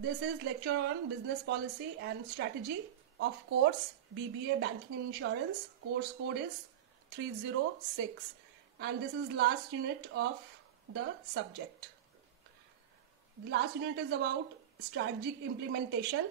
This is lecture on business policy and strategy of course BBA Banking and Insurance. Course code is 306 and this is last unit of the subject. The last unit is about strategic implementation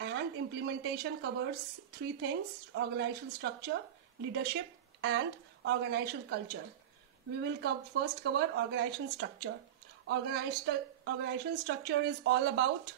and implementation covers three things organizational structure, leadership and organizational culture. We will co first cover organizational structure. Organizational structure is all about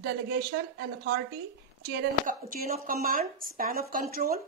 delegation and authority, chain, and, chain of command, span of control,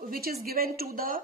which is given to the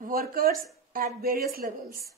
workers at various levels.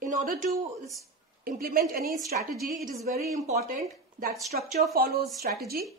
In order to implement any strategy, it is very important that structure follows strategy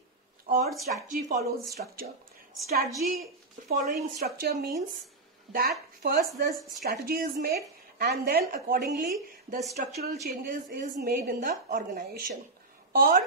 or strategy follows structure. Strategy following structure means that first the strategy is made and then accordingly the structural changes is made in the organization or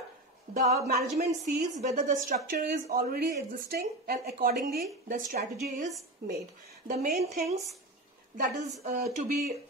the management sees whether the structure is already existing and accordingly the strategy is made. The main things that is uh, to be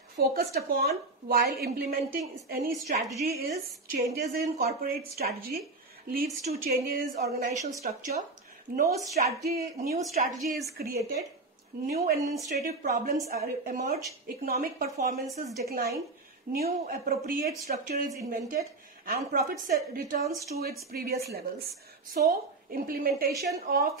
focused upon while implementing any strategy is changes in corporate strategy leads to changes in organizational structure. No strategy, new strategy is created. New administrative problems emerge. Economic performances decline. New appropriate structure is invented and profit returns to its previous levels. So implementation of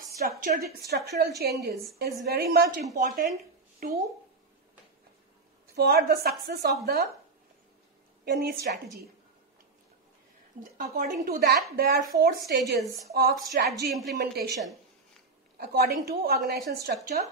structured, structural changes is very much important to for the success of the any strategy. According to that, there are four stages of strategy implementation. According to organization structure,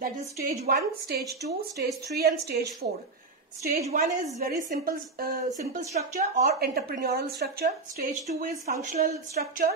that is stage 1, stage 2, stage 3 and stage 4. Stage 1 is very simple, uh, simple structure or entrepreneurial structure. Stage 2 is functional structure.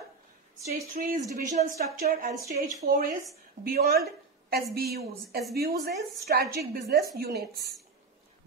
Stage 3 is divisional structure and stage 4 is beyond SBUs. SBUs is strategic business units.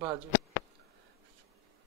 Bajo.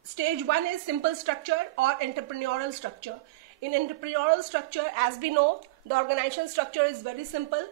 Stage 1 is simple structure or entrepreneurial structure. In entrepreneurial structure, as we know, the organization structure is very simple.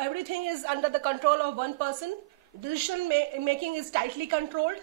Everything is under the control of one person. Decision ma making is tightly controlled.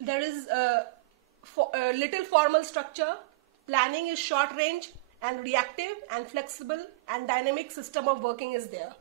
There is a, little formal structure. Planning is short range and reactive and flexible and dynamic system of working is there.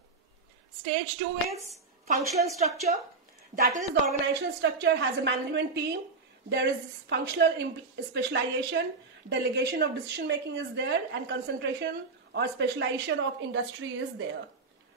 Stage 2 is functional structure. That is the organizational structure has a management team. There is functional specialization, delegation of decision making is there and concentration or specialization of industry is there.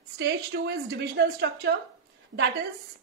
Stage 2 is divisional structure. That is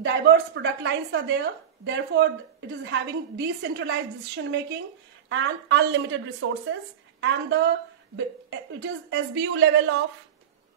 diverse product lines are there. Therefore, it is having decentralized decision making and unlimited resources. And the it is SBU level of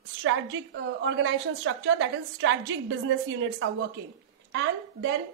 strategic uh, organization structure that is strategic business units are working. And then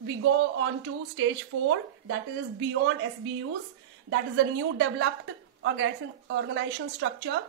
we go on to stage 4 that is beyond SBUs that is a new developed organization, organization structure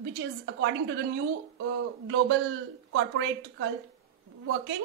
which is according to the new uh, global corporate working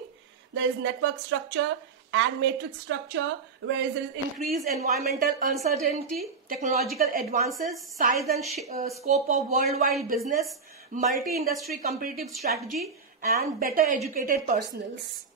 there is network structure and matrix structure whereas there is increased environmental uncertainty technological advances size and uh, scope of worldwide business multi-industry competitive strategy and better educated personals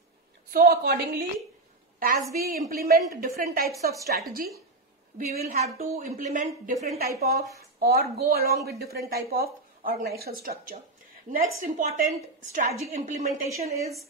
so accordingly as we implement different types of strategy we will have to implement different type of or go along with different type of organizational structure next important strategic implementation is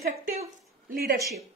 effective leadership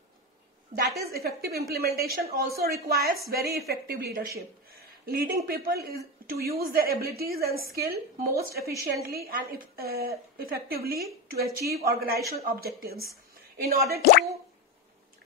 that is effective implementation also requires very effective leadership. Leading people is to use their abilities and skill most efficiently and if, uh, effectively to achieve organizational objectives. In order to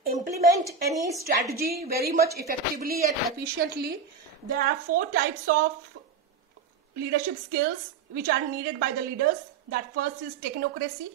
implement any strategy very much effectively and efficiently, there are four types of leadership skills which are needed by the leaders. That first is technocracy.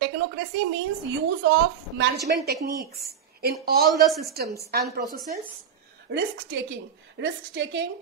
Technocracy means use of management techniques in all the systems and processes. Risk taking. Risk taking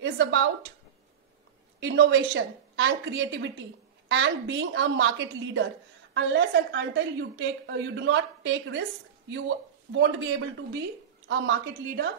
is about innovation and creativity and being a market leader. Unless and until you take uh, you do not take risk, you won't be able to be a market leader.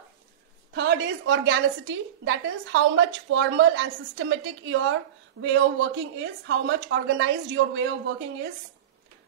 Third is organicity. That is how much formal and systematic your way of working is, how much organized your way of working is.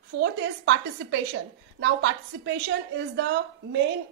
Fourth is participation. Now participation is the main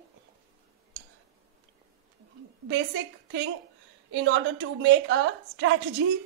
basic thing in order to make a strategy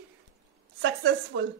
successful.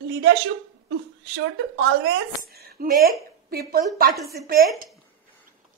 Leadership should always make people participate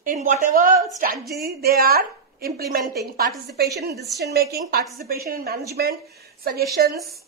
in whatever strategy they are implementing. Participation in decision making, participation in management, suggestions,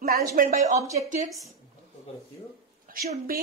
management by objectives should be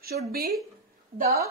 should be the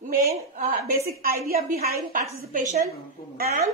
main uh, basic idea behind participation and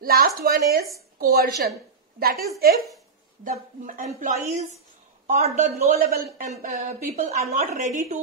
last one is coercion that is if the employees or the low level um, uh, people are not ready to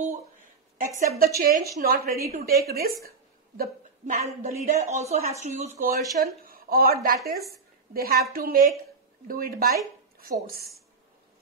accept the change not ready to take risk the man the leader also has to use coercion or that is they have to make do it by force.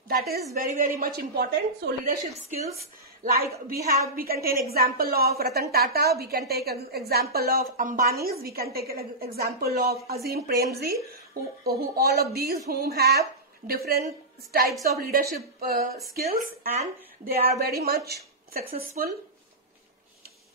That is very very much important. So leadership skills like we have we can take an example of Ratan Tata we can take an example of Ambani's we can take an example of Azim Premji who, who all of these whom have different types of leadership uh, skills and they are very much successful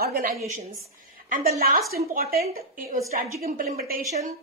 organizations and the last important uh, strategic implementation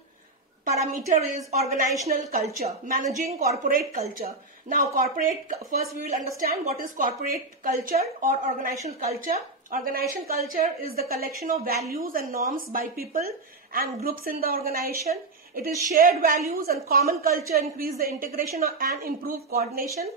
parameter is organizational culture, managing corporate culture. Now corporate, first we will understand what is corporate culture or organizational culture. Organizational culture is the collection of values and norms by people and groups in the organization. It is shared values and common culture increase the integration and improve coordination.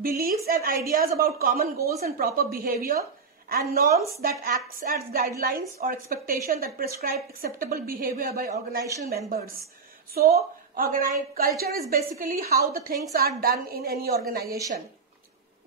Beliefs and ideas about common goals and proper behavior and norms that acts as guidelines or expectation that prescribe acceptable behavior by organizational members. So culture is basically how the things are done in any organization.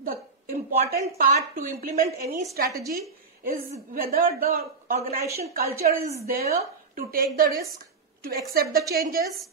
The important part to implement any strategy is whether the organization culture is there to take the risk, to accept the changes,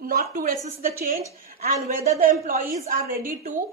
not to resist the change, and whether the employees are ready to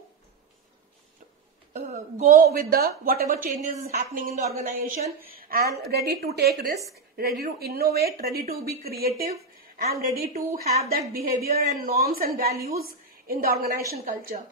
uh, go with the whatever changes is happening in the organization and ready to take risk, ready to innovate, ready to be creative, and ready to have that behavior and norms and values in the organization culture.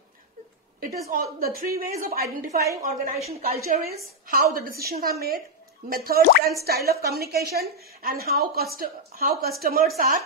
It is all the three ways of identifying organization culture is how the decisions are made, methods and style of communication, and how custom how customers are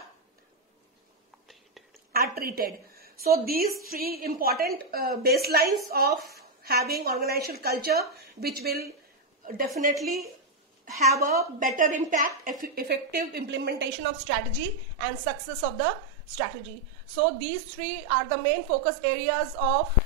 are treated. So these three important uh, baselines of having organizational culture, which will definitely have a better impact, effective implementation of strategy and success of the strategy. So these three are the main focus areas of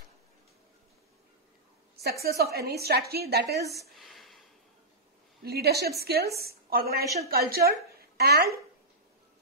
success of any strategy that is leadership skills, organizational culture and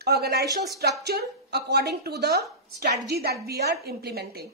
organizational structure according to the strategy that we are implementing.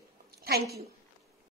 Thank you.